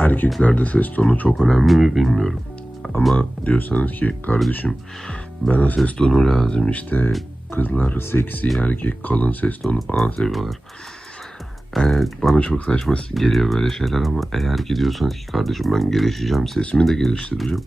erkeklerde ses tonu çok önemli mi bilmiyorum. Ama diyorsanız ki kardeşim bana ses tonu lazım işte kızlar seksi erkek kalın ses tonu falan seviyorlar. Evet bana çok saçma geliyor böyle şeyler ama eğer ki diyorsanız ki kardeşim ben gelişeceğim sesimi de geliştireceğim.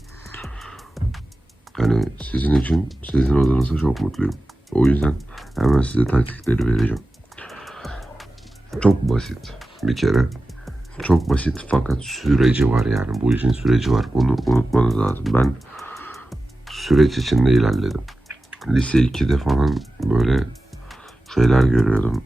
Hani sizin için sizin odanızda çok mutluyum. O yüzden hemen size taktikleri vereceğim. Çok basit bir kere. Çok basit fakat süreci var yani. Bu işin süreci var. Bunu unutmanız lazım. Ben süreç içinde ilerledim. Lise 2'de falan böyle şeyler görüyordum.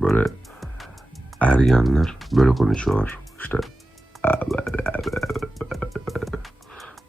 Böyle ergenler böyle konuşuyorlar. İşte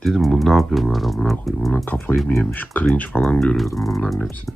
dedim bu ne yapıyorlar amına koyayım. Buna kafayı mı yemiş? Cringe falan görüyordum bunların hepsini.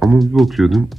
Ama bir bakıyordum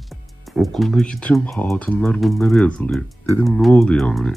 okuldaki tüm hatunlar bunlara yazılıyor. Dedim ne oluyor amına?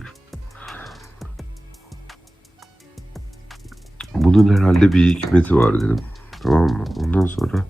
Bunun herhalde bir hikmeti var dedim. Tamam mı? Ondan sonra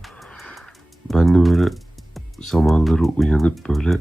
ben de böyle sabahları uyanıp böyle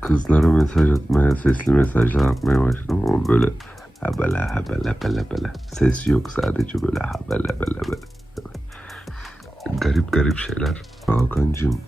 kızlara mesaj atmaya, sesli mesajlar atmaya başladım ama böyle habele habele habele habele. Ses yok sadece böyle habele habele habele. Garip garip şeyler. Hakan'cığım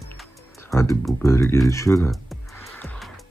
hadi bu böyle gelişiyor da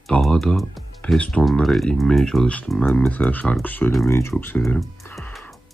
daha da pes tonlara inmeye çalıştım. Ben mesela şarkı söylemeyi çok severim.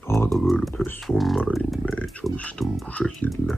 Daha da böyle pes tonlara inmeye çalıştım bu şekilde.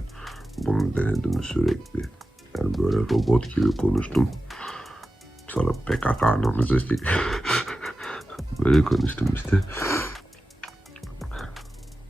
Bunu denedim sürekli. Yani böyle robot gibi konuştum. Sonra PKK'nın müzesi. böyle konuştum işte.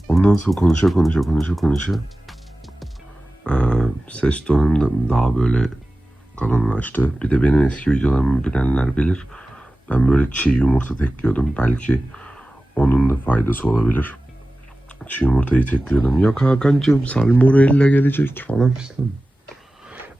Ondan sonra konuşa konuşa konuşa konuşa eee, ses tonum da daha böyle kalınlaştı. Bir de benim eski videolarımı bilenler bilir. Ben böyle çiğ yumurta tekliyordum. Belki onun da faydası olabilir. Çiğ yumurtayı tekliyordum. Yok Hakan'cığım salmonella gelecek falan filan.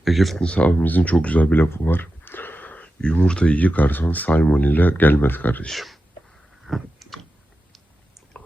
Ege Fitness abimizin çok güzel bir lafı var. Yumurtayı yıkarsan salmonella gelmez kardeşim.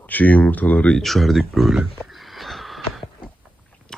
Çiğ yumurtaları içerdik böyle.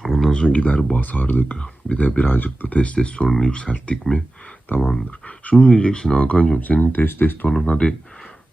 Ondan sonra gider basardık. Bir de birazcık da testosteronu yükselttik mi tamamdır. Şunu diyeceksin Hakan'cığım senin testosteronun hadi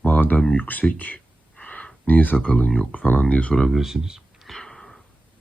madem yüksek niye sakalın yok falan diye sorabilirsiniz.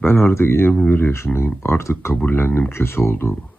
Ben artık 21 yaşındayım. Artık kabullendim köse olduğumu.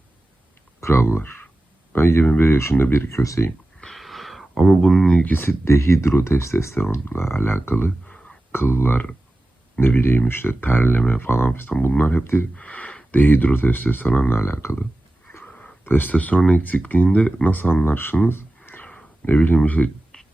Krallar. Ben 21 yaşında bir köseyim. Ama bunun ilgisi dehidrotestosteronla alakalı. Kıllar, ne bileyim işte terleme falan filan bunlar hep de dehidrotestosteronla alakalı. Testosteron eksikliğinde nasıl anlarsınız? Ne bileyim işte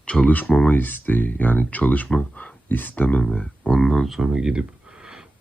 çalışmama isteği yani çalışma istememe ondan sonra gidip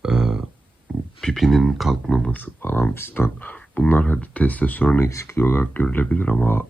e, pipinin kalkmaması falan fistan. Bunlar hadi testosteron eksikliği olarak görülebilir ama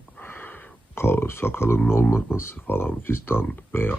kal- sakalının olmaması falan fistan veya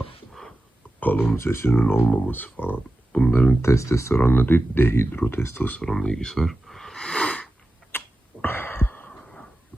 kalın sesinin olmaması falan. Bunların testosteronla değil dehidrotestosteronla ilgisi var.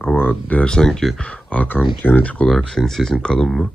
Ama dersen ki Hakan genetik olarak senin sesin kalın mı?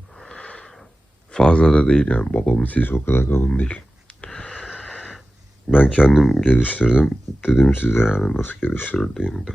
Fazla da değil yani babamın sesi o kadar kalın değil. Ben kendim geliştirdim. Dedim size yani nasıl geliştirildiğini de.